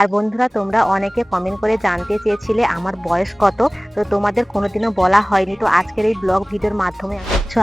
আর বন্ধুরা তোমরা অনেকে কমেন্ট করে জানতে চেয়েছিলে আমার বয়স কত তো তোমাদের কোনোদিনও বলা হয়নি। তো আজকের এই ব্লগ ভিডিওর মাধ্যমে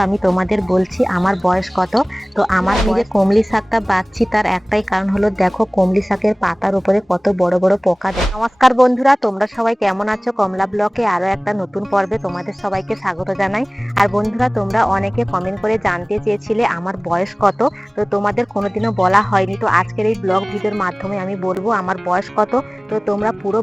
আমি তোমাদের বলছি আমার বয়স কত। তো আমার নিজে কমলি শাকটা বাচ্ছি তার একটাই কারণ হলো দেখো কমলি শাকের পাতার উপরে কত বড় বড় পোকা দেয় নমস্কার বন্ধুরা তোমরা সবাই কেমন আছো? কমলা ব্লকে আরও একটা নতুন পর্বে তোমাদের সবাইকে স্বাগত জানাই। আর বন্ধুরা তোমরা অনেকে কমেন্ট করে জানতে চেয়েছিলে আমার বয়স কত তো তোমাদের কোনোদিনও বলা হয়নি। তো আজকের এই ব্লগ ভিডিওর মাধ্যমে আমি বলব আমার বয়স কত? তো তোমরা পুরো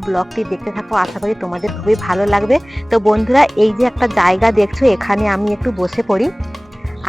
ব্লগটি দেখতে থাকো, আশা করি তোমাদের খুবই ভালো লাগবে। তো বন্ধুরা, এই যে একটা জায়গা দেখছ, এখানে আমি একটু বসে পড়ি।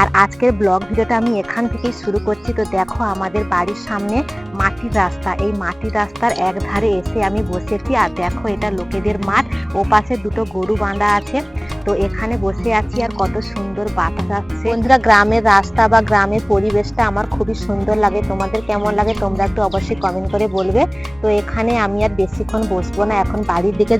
আর আজকের ব্লগ ভিডিওটা আমি এখান থেকেই শুরু করছি। তো দেখো, আমাদের বাড়ির সামনে মাটির রাস্তা। এই মাটির রাস্তার এক ধারে এসে আমি বসেছি। আর দেখো, এটা লোকেদের মাঠ। ও পাশে দুটো গরু বাঁধা আছে। তো এখানে বসে আছি আর কত সুন্দর বাতাস আসছে। বন্ধুরা, গ্রামের রাস্তা বা গ্রামের পরিবেশটা আমার খুবই সুন্দর লাগে। তোমাদের কেমন লাগে তোমরা একটু অবশ্যই কমেন্ট করে বলবে। তো এখানে আমি আর বেশিক্ষণ বসবো না, এখন বাড়ির দিকে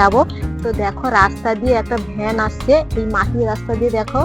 যাব। তো দেখো, রাস্তা দিয়ে একটা ভ্যান আসছে। এই মাটির রাস্তা দিয়ে দেখো।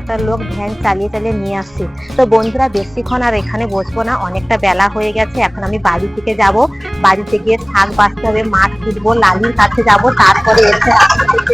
একটা লোক ভ্যান চালিয়ে চালিয়ে নিয়ে আসছি। তো বন্ধুরা, বেশিক্ষণ আর এখানে বসবো না, অনেকটা বেলা হয়ে গেছে, এখন আমি বাড়ি থেকে যাব। বাড়িতে গিয়ে শাক বাঁচতে হবে, মাছ তুলবো, লালির কাছে যাব, তারপরে এসে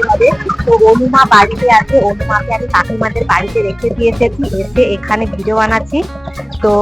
হবে। তো অনুমা বাড়িতে আছে অনুমাকে আমি কাকিমাদের বাড়িতে রেখে দিয়ে এসেছি, এসে এখানে ভিডিও বানাচ্ছি। তো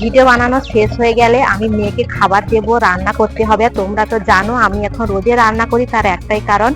ভিডিও বানানো শেষ হয়ে গেলে আমি মেয়েকে খাবার দেবো, রান্না করতে হবে। তোমরা তো জানো, আমি এখন রোজে রান্না করি, তার একটাই কারণ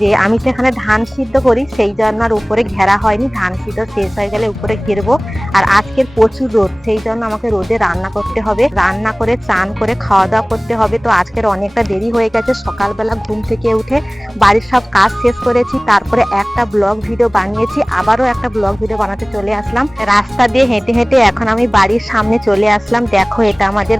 যে আমি তো এখানে ধান সিদ্ধ করি, সেই জন্য আর উপরে ঘেরা হয়নি। ধান সিদ্ধ শেষ হয়ে গেলে উপরে ঘেরবো। আর আজকের প্রচুর রোদ, সেই জন্য আমাকে রোদে রান্না করতে হবে। রান্না করে, চান করে খাওয়া দাওয়া করতে হবে। তো আজকের অনেকটা দেরি হয়ে গেছে। সকালবেলা ঘুম থেকে উঠে বাড়ির সব কাজ শেষ করেছি। তারপরে একটা ব্লগ ভিডিও বানিয়েছি। আবারও একটা ব্লগ ভিডিও বানাতে চলে আসলাম। রাস্তা দিয়ে হেঁটে হেঁটে এখন আমি বাড়ির সামনে চলে আসলাম। দেখো, এটা আমাদের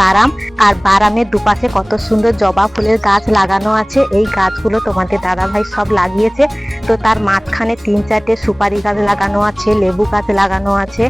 বারাম। আর বারামের দুপাশে কত সুন্দর জবা ফুলের গাছ লাগানো আছে। এই গাছগুলো তোমাদের দাদা ভাই সব লাগিয়েছে। তো তার মাঝখানে তিন চারটে সুপারি গাছ লাগানো আছে, লেবু গাছ লাগানো আছে।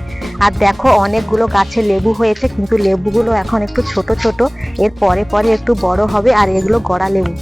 আর দেখো, অনেকগুলো গাছে লেবু হয়েছে, কিন্তু লেবুগুলো এখন একটু ছোট ছোট। এর পরে পরে একটু বড় হবে, আর এগুলো গড়া লেবু।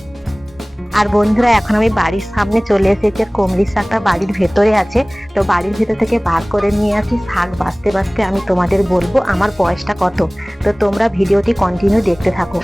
আর বন্ধুরা, এখন আমি বাড়ির সামনে চলে এসেছি, আর শাকটা বাড়ির ভেতরে আছে। তো বাড়ির ভেতর থেকে বার করে নিয়ে আসি, শাক বাঁচতে বাঁচতে আমি তোমাদের বলব, আমার বয়সটা কত। তো তোমরা ভিডিওটি কন্টিনিউ দেখতে থাকো।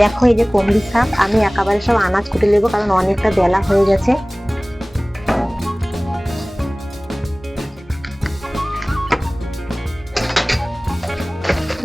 দেখো এই যে কমলি শাক, আমি একেবারে সব আনাজ কুটে নেব কারণ অনেকটা বেলা হয়ে গেছে।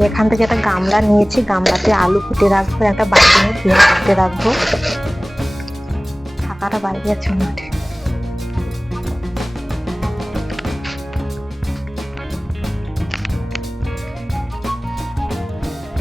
এখান থেকে একটা গামলা নিয়েছি, গামলাতে আলু কুটে রাখব, একটা বাটি নিয়ে পেঁয়াজ কুটে রাখব। থাকাটা বাড়ি আছে মাঠে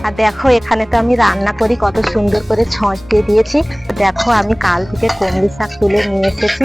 আর দেখো, এখানে তো আমি রান্না করি, কত সুন্দর করে ছঁচ দিয়ে দিয়েছি। দেখো, আমি কাল থেকে কমলি শাক তুলে নিয়ে এসেছি।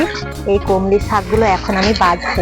এই কমলি শাকগুলো এখন আমি বাজবো।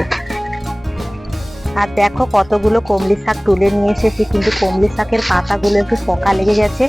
আর দেখো, কতগুলো কমলি শাক তুলে নিয়ে এসেছি, কিন্তু কমলি শাকের পাতাগুলো একটু পোকা লেগে গেছে।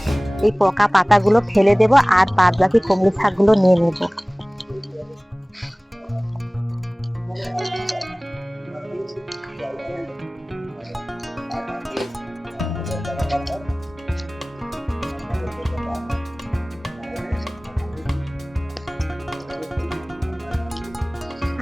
এই পোকা পাতাগুলো ফেলে দেবো আর বাদ বাকি কমলি শাকগুলো নিয়ে নেব।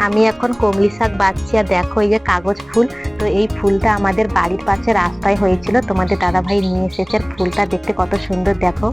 আমি এখন কমলি শাক বাঁচছি আর দেখো এই যে কাগজ ফুল। তো এই ফুলটা আমাদের বাড়ির পাশে রাস্তায় হয়েছিল। তোমাদের দাদাভাই নিয়ে এসেছে ফুলটা দেখতে কত সুন্দর, দেখো।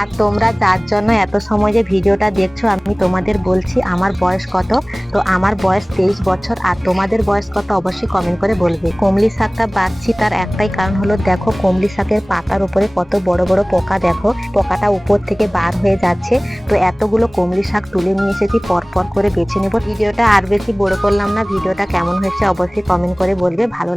আর তোমরা যার জন্য এত সময় যে ভিডিওটা দেখছ, আমি তোমাদের বলছি আমার বয়স কত? তো আমার বয়স তেইশ বছর, আর তোমাদের বয়স কত অবশ্যই কমেন্ট করে বলবে। কমলি শাকটা বাঁচছি তার একটাই কারণ হলো, দেখো কমলি শাকের পাতার উপরে কত বড় বড় পোকা, দেখো পোকাটা উপর থেকে বার হয়ে যাচ্ছে। তো এতগুলো কমলি শাক তুলে নিয়ে এসেছি পর পর করে বেছে নেব। ভিডিওটা আর বেশি বড় করলাম না, ভিডিওটা কেমন হয়েছে অবশ্যই কমেন্ট করে বলবে। ভালো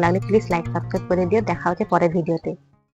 লাগলে প্লিজ লাইক সাবস্ক্রাইব করে দিও। দেখা হচ্ছে পরের ভিডিওতে।